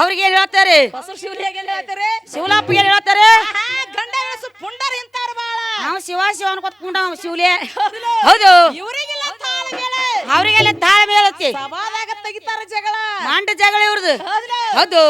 ಅವ್ರಿಗೆ ಏನ್ ಹೇಳ್ತಾರೆ? ಶಿವಲಿಗೆ ಏನ್ ಹೇಳ್ತಾರೆ? ಗಂಡ ಹೆಣಸು ಪುಂಡರ್ ಇಂತಾರ ಬಾಳ. ನಾವು ಶಿವ ಶಿವ ಅನ್ಕೊತ್ ಕುಂಡ ಶಿವಲೆ. ಹೌದು. ಇವರಿಗೆಲ್ಲ ತಾಳ್ಮೇಳ ಅವ್ರಿಗೆಲ್ಲ ತಾಳ ಮೇಲತ್ತಿ ಸಭಾದಾಗ ತೆಗಿತಾರ ಜಗಳ. ಮಂಡ ಜಗಳ ಇವ್ರದ್ದು ಹೌದು.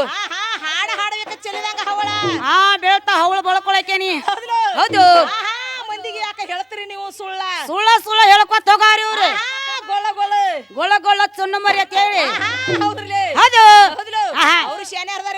ಹಾಡ ಹಾಡಬೇಕು ಚೆಲ್ಲಿದಂಗ ಹವಳ. ಹಾ ಬೆಳ್ತಾ ಹವಳ ಬಳಕೊಳಕೇನಿ ಹೌದು. ಮಂದಿಗೆ ಯಾಕೆ ಹೇಳ್ತೀರಿ ನೀವು ಸುಳ್ಳ? ಸುಳ್ಳ ಸುಳ್ಳ ಹೇಳ್ಕೊತ ಹೋಗಾರಿ ಇವ್ರು. ಗೊಳ್ಳ ಗೊಳ್ಳ ಗೊಳ್ಳ ಗೊಳ್ಳ ಗೊಳ ಸುಣ್ಣ ಮರಿ ಅಂತ ಹೇಳಿ. ಆಹಾ, ಹೌದ್ರಲೇ. ಹೌದು. ಅವ್ರು ಶಾನೆ ಅರ್ದಾರ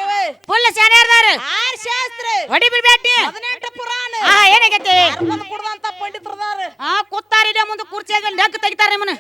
ಫುಲ್ ಶಾನೆ ಅರ್ದಾರ. ಆರ್ ಶಾಸ್ತ್ರ. ಹೊಡಿ ಬಿಡ್ಬೇಟಿ ಹದಿನೆಂಟು ಪುರಾಣ. ಹಾ ಏನಾಗೈತಿ? ಅರ್ಮನ್ ಕುಡ್ದಂತ ಪಂಡಿತರದಾರ. ಹಾ ಕೂತಾರಿದ ಮುಂದೆ ಕುರ್ಚಿ ನೆಗ್ ತೆಗಿತಾರ ನಿಮ್ಮನ್ನ.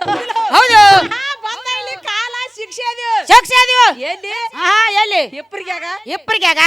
ಹೌದು. ಬಂದ ಇಲ್ಲಿ ಕಾಲ ಶಿಕ್ಷೆ ಅದು. ಶಿಕ್ಷೆ ಅದು. ಎಲ್ಲಿ? ಹಾ ಎಲ್ಲಿ? ಇಬ್ಬರಿಗ್ಯಾಗ ಇಪ್ಪರಿಗ್ಯಾಗ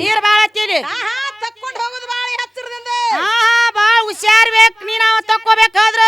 ನೀರ್ ಬಾಳ ಹತ್ತೀರಿ ಆಹಾ ತಕ್ಕೊಂಡ್ ಹೋಗೋದು ಬಾಳ ಹತ್ತಿರದಿಂದ ಹಾ ಹಾ ಬಾಳ ಹುಷಾರ್ ಬೇಕು. ನೀ ನಾವು ತಕ್ಕೋಬೇಕಾದ್ರ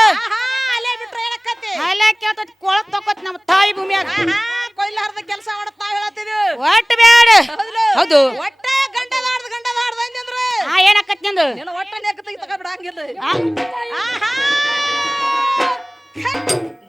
ಒಟ್ಟು ಬೇಡ ಗಂಡ ಬಾರ್ದ ಗಂಡ ಬಾರ್ದ ಅಂದ್ರೆ? ಆ ಏನಕ್ಕತ್ ನಿಂದು ನೀನು ಒಟ್ಟ ನೆಕ್ಕ ತೆಗಿ ತಗೊಬಿಡಂಗಿಲ್ಲ ಆ, ಆಹಾ!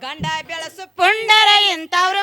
ಗಂಡ ಬೆಳಸು ಪುಂಡರ ಎಂತವ್ರು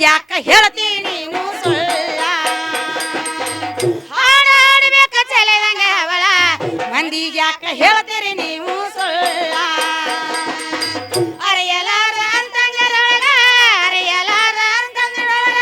ಯಾಕ ಹೇಳ್ತೀನಿ ನೀವು ಸುಳ್ಳ? ಹಾಡಾಡ್ಬೇಕ ಚಲದಂಗ ಅವಳ. ಯಾಕ ಹೇಳ್ತೀರಿ ನೀವು ಸುಳ್ಳ? ಅರೆಯಲಾರ ಅಂತಂಗರೊಳಗ ಅರೆಯಲಾರ ಅಂತಂಗರೊಳಗ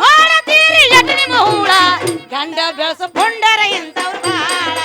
ಮಾಡತೀರಿ ಎಟ್ಟು ನಿಮ್ಮ ಹೂಳ? ಗಂಡ ಬೆಳಸ ಪುಂಡರ ಎಂತವ್ರು ಬಾಳ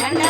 ಗಂಡ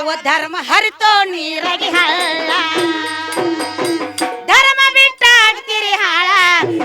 ಯಾವ ಧರ್ಮ ಹರಿತೋ ನೀರಗಿ ಹಳ್ಳ ಧರ್ಮ ಬಿಟ್ಟಾಡ್ತೀರಿ ಹಾಳ.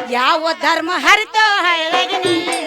ಯಾವ ಧರ್ಮ ಹರಿತೋ ಹಳ್ಳಗಿ ನೀರ.